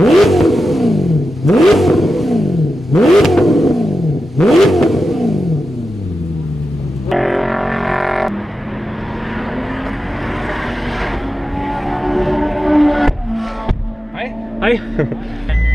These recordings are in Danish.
Hej.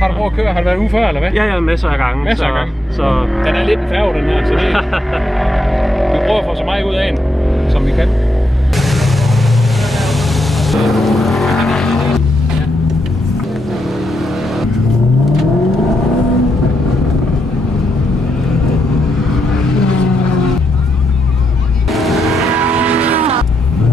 Har du prøvet at køre? Har du været ude før, eller hvad? Ja, ja, masser af gange. Masser af så, gange. Så, Den er lidt en færge, den her, så det... vi prøver at få så meget ud af den, som vi kan.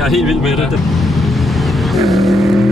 Ja, men det, jeg er